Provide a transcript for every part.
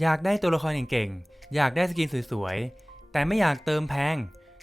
อยากได้ตัวละครเก่งๆ อยากได้สกินสวยๆ แต่ไม่อยากเติมแพง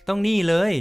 ต้องนี่เลย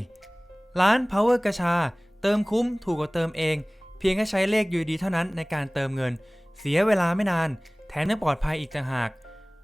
ร้าน Power กระชา เติมคุ้มถูกกว่าเติมเอง เพียงแค่ใช้เลข UD เท่านั้นในการเติมเงิน เสียเวลาไม่นาน แถมยังปลอดภัยอีกต่างหาก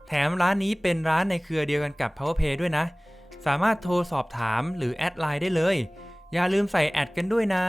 แถมร้านนี้เป็นร้านในเครือเดียวกันกับ PowerPay ด้วยนะ สามารถโทรสอบถามหรือแอดไลน์ได้เลย อย่าลืมใส่แอดกันด้วยนะ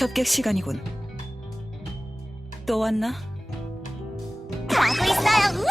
접객 시간이군. 또 왔나? 가고 있어요. 우와!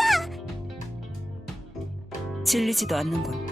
질리지도 않는군.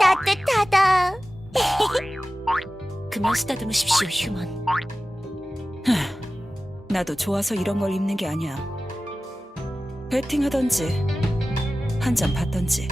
따뜻하다. 그만 쓰다듬으십시오, 휴먼. 나도 좋아서 이런 걸 입는 게 아니야. 배팅하던지 한 잔 받던지.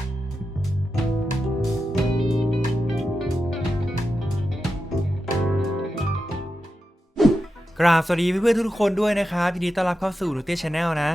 กราบสวัสดีเพื่อนๆทุกคนด้วยนะครับยินดีต้อนรับเข้าสู่นูเต้ชาแนลนะ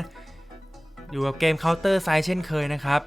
อยู่กับเกม Counter s i เช่นเคยนะครับ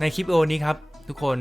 ในคลิปโอนี้ครับ ทุกคน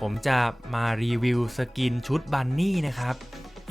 ผมจะมารีวิวสกินชุดบันนี่นะครับ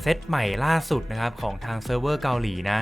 เซตใหม่ล่าสุดนะครับ ของทางเซิร์ฟเวอร์เกาหลีนะ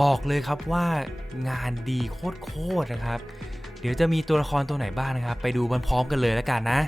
บอกเลยครับว่างานดีโคตรๆนะครับ เดี๋ยวจะมีตัวละครตัวไหนบ้างนะครับ ไปดูพร้อมๆกันเลยแล้วกันนะ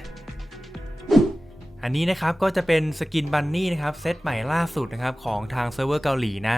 อันนี้นะครับก็จะเป็นสกินบันนี่นะครับเซตใหม่ล่าสุดนะครับของทางเซิร์ฟเวอร์เกาหลีนะ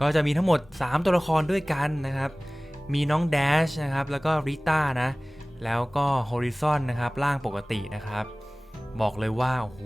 ก็จะมีทั้งหมด 3 ตัวละครด้วยกันนะครับ มีน้องแดชนะครับแล้วก็ริต้านะ แล้วก็ฮอริซอนนะครับร่างปกตินะครับ บอกเลยว่าโอ้โห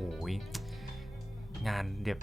งานเด็บ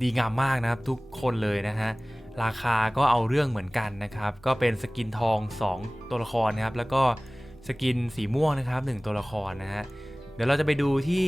ดีงามมากนะครับทุกคนเลยนะฮะราคาก็เอาเรื่องเหมือนกันนะครับ ก็เป็นสกินทอง 2 ตัวละครนะครับ แล้วก็สกินสีม่วงนะครับ 1 ตัวละครนะฮะ ดี๋ยวเราจะไปดูที่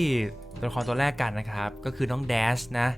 ตัวละครตัวแรกกันนะครับ ก็คือน้องแดชนะ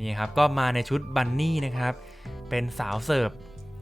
นี่ครับก็มาในชุดบันนี่นะครับ เป็นสาวเสิร์ฟ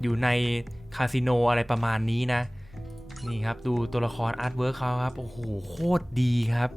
อยู่ในคาสิโนอะไรประมาณนี้นะ นี่ครับดูตัวละครอาร์ตเวิร์คเขาครับ โอ้โห โคตรดีครับ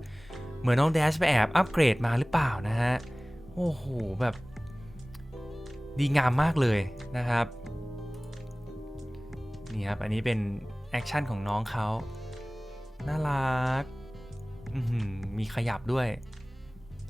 เหมือนน้องแดชไปแอบอัปเกรดมาหรือเปล่านะฮะ โอ้โห แบบ ดีงามมากเลยนะครับ นี่ครับ อันนี้เป็นแอคชั่นของน้องเขาน่ารัก มีขยับด้วย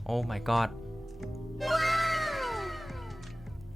โอ้ my god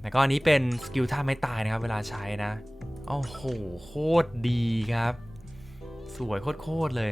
แล้วก็อันนี้เป็นสกิลท่าไม่ตายนะครับ เวลาใช้นะ โอ้โห โคตรดีครับ สวยโคตรๆเลย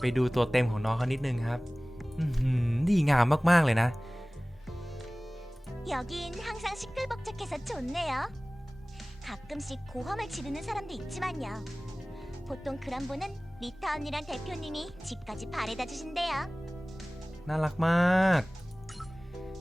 ไปดูตัวเต็มของน้องเขานิดนึงครับ อื้อหือดีงามมาก ๆ เลยนะ 여긴 항상 시끌벅적해서 좋네요. 가끔씩 고함을 지르는 사람도 있지만요. 보통 그람보는 리타 언니랑 대표님이 집까지 바래다 주신대요. น่ารักมาก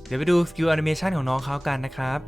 เดี๋ยวไปดูสกิลแอนิเมชันของน้องเขากันนะครับ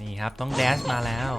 นี่ครับต้องแดชมาแล้ว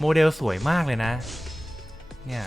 โมเดลสวยมากเลยนะ เนี่ย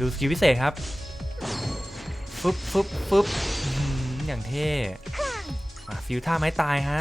ดูสกิลพิเศษครับ ฟึบฟึบฟึบอื้อหืออย่างเท่อ่ะฟิวท่าไม้ตายฮะ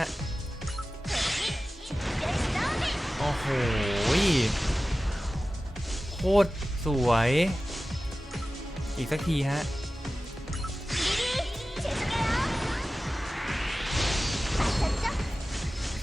โอ้โหโคตรสวย อีกสักทีฮะ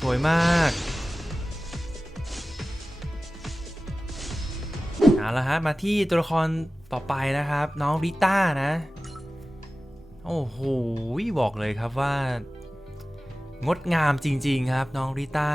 สวยมากเอาละฮะมาที่ตัวละครต่อไปนะครับ น้องริต้านะ โอ้โหบอกเลยครับว่า งดงามจริง ๆ ครับ น้องริต้า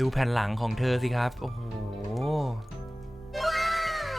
ดูแผ่นหลังของเธอสิครับ โอ้โห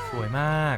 สวยมาก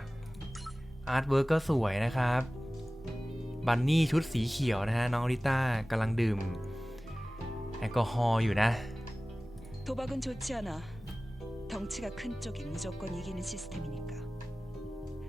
อาร์ตเวิร์กก็สวยนะครับ บันนี่ชุดสีเขียวนะฮะ น้องริต้ากำลังดื่ม แอลกอฮอล์อยู่นะ 도박은 좋지 않아. 덩치가 큰 쪽이 무조건 이기는 시스템이니까.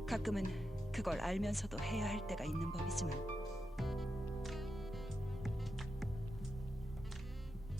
가끔은 그걸 알면서도 해야 할 때가 있는 법이지만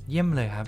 เยี่ยมเลยครับ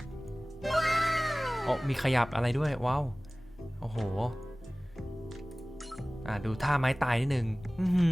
โอ้มีขยับอะไรด้วย ว้าว โอ้โห อ่าดูท่าไม้ตายนิดนึง อื้อหื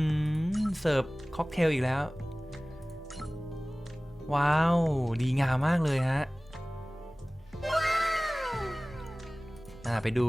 อเสิร์ฟค็อกเทลอีกแล้ว ว้าว ดีงามมากเลยฮะ อ่าไปดู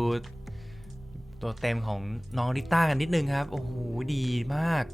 ตัวเต็มของน้องริต้ากันนิดนึงครับ โอ้โห ดีมาก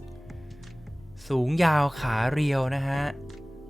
สูงยาวขาเรียวนะฮะ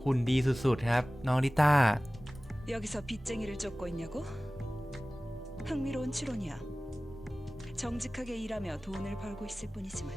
หุ่นดีสุดๆครับ น้องริต้า 여기서 빚쟁이를 쫓고 있냐고? 흥미로운 추론이 야. 정직하게 일하며 돈을 벌고 있을 뿐이지만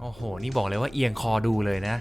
โอ้โห นี่บอกเลยว่าเอียงคอดูเลยนะ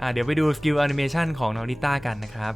อ่าเดี๋ยวไปดูสกิลแอนิเมชันของนอริต้ากันนะครับ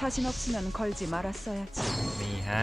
자신 없으면 걸지 말았어야지. นี่ฮะ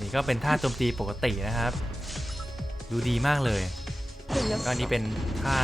นี่ก็เป็นท่าโจมตีปกตินะครับ ดูดีมากเลย 끌렸어. ก็อันนี้เป็นท่า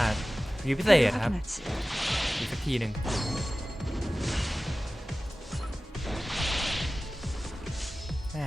วิวพิเศษครับ 확인하지. อีกสักทีหนึ่งแหม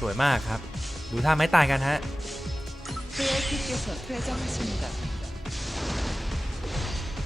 สวยมากครับ ดูท่าไม้ตายกันฮะ VIP께서 퇴장하십니다.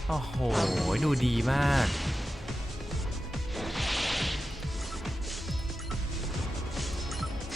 โอ้โห ดูดีมาก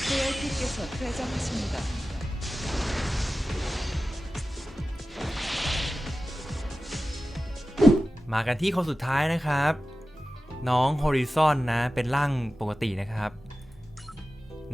VIP께서 퇴장하십니다. มากันที่คนสุดท้ายนะครับ น้องฮอริซอนนะ เป็นร่างปกตินะครับ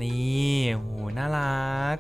นี่โหน่ารัก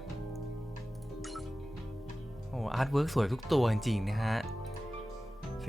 โอ้อาร์ตเวิร์กสวยทุกตัวจริงๆนะฮะ ส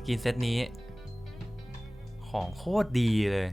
กินเซตนี้ ของโคตรดีเลย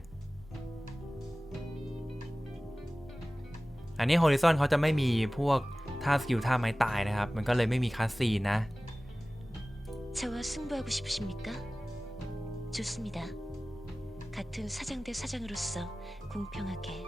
อันนี้ Horizon เขาจะไม่มีพวกท่าสกิลท่าไม้ตายนะครับ มันก็เลยไม่มีคัสซีนนะ 저와 승부하고 싶으십니까? 좋습니다. 같은 사장 대 사장으로서 공평하게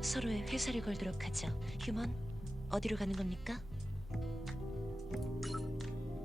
서로의 회사를 걸도록 하죠. 휴먼, 어디로 가는 겁니까?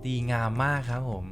ดีงามมากครับผม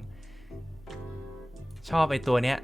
ชอบไอตัวเนี้ย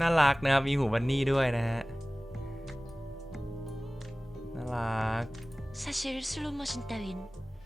น่ารักนะครับ มีหูบันนี่ด้วยนะฮะ น่ารัก 사실 슬롯머신 따윈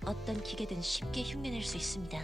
어떤 기계든 쉽게 흉내낼 수 있습니다.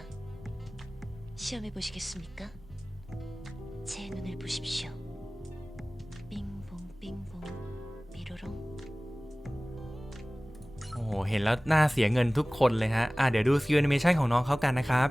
시험해 보시겠습니까? 제 눈을 보십시오. 빙봉 빙봉 삐로롱 โอ้โห เห็นแล้วน่าเสียเงินทุกคนเลยฮะ อ่ะ เดี๋ยวดูสกิลแอนิเมชันของน้องเขากันนะครับ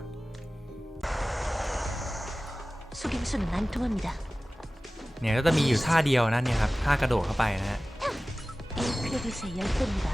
속임수는 안 통합니다. เนี่ยก็จะมีอยู่ท่าเดียวนะเนี่ยครับ ท่ากระโดดเข้าไปนะฮะ 에이크로빗의 열쇠입니다.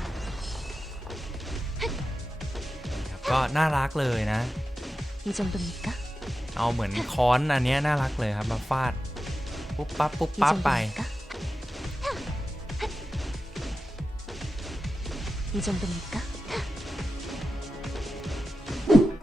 ก็น่ารักเลยนะ 이 정도입니까? เอาเหมือนค้อนอันเนี้ยน่ารักเลยครับ มาฟาด ปุ๊บปั๊บ ปุ๊บ 이 ปั๊บไป 정도입니까? 이 정도입니까?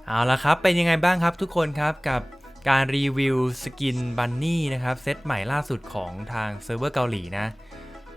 เอาละครับ เป็นยังไงบ้างครับทุกคนครับกับ การรีวิวสกินบันนี่นะครับเซตใหม่ล่าสุดของทางเซิร์ฟเวอร์เกาหลีนะ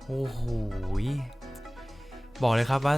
โอ้โหบอกเลยครับว่า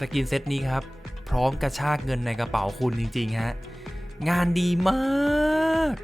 สกินเซตนี้ครับ พร้อมกระชากเงินในกระเป๋าคุณจริง ๆ ฮะ งานดีมาก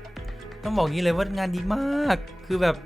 ต้องบอกงี้เลยว่างานดีมาก คือแบบ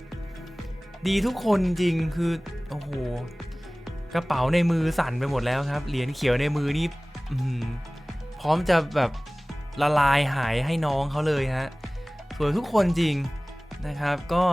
ดีทุกคนจริงคือ โอ้โห กระเป๋าในมือสั่นไปหมดแล้วครับ เหรียญเขียวในมือนี่พร้อมจะแบบละลายหายให้น้องเขาเลยฮะ วยทุกคนจริงนะครับ ก็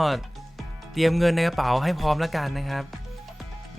เตรียมเงินในกระเป๋าให้พร้อมแล้วกันนะครับ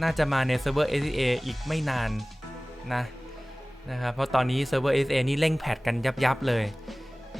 น่าจะมาในเซิร์ฟเวอร์ SEA อีกไม่นานนะนะครับเพราะตอนนี้เซิร์ฟเวอร์ SEA นี่เร่งแพทกันยับยับๆเลย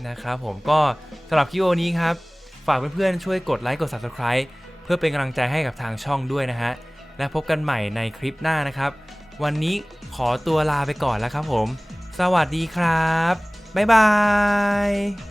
นะครับผมก็สำหรับคลิปวิดีโอนี้ครับ ฝากเพื่อนๆช่วยกดไลค์กด Subscribe เพื่อเป็นกำลังใจให้กับทางช่องด้วยนะฮะและพบกันใหม่ในคลิปหน้านะครับ วันนี้ขอตัวลาไปก่อนแล้วครับผม สวัสดีครับ บ๊ายบาย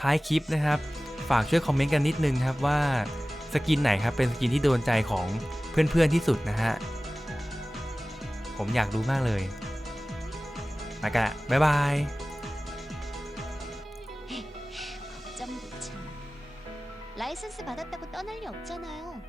ท้ายคลิปนะครับ ฝากช่วยคอมเมนต์กันนิดนึงครับว่าสกินไหนครับเป็นสกินที่โดนใจของเพื่อนๆที่สุดนะฮะ ผมอยากรู้มากเลยมากันละบ๊ายบาย 걱정도 참. 라이선스 받았다고 떠날 리 없잖아요.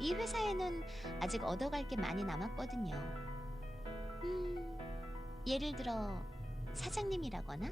이 회사에는 아직 얻어갈 게 많이 남았거든요. 음, 예를 들어 사장님이라거나